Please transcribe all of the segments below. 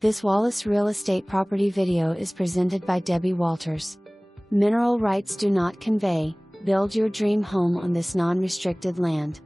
This Wallace Real Estate property video is presented by Debbie Walters. Mineral rights do not convey, build your dream home on this non restricted land.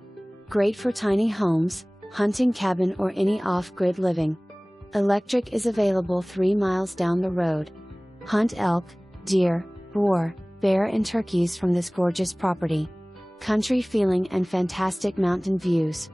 Great for tiny homes, hunting cabin, or any off grid living. Electric is available 3 miles down the road. Hunt elk, deer, boar, bear, and turkeys from this gorgeous property. Country feeling and fantastic mountain views.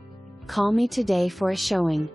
Call me today for a showing.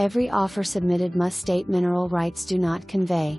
Every offer submitted must state mineral rights do not convey.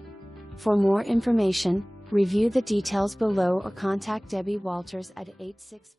For more information, review the details below or contact Debbie Walters at 86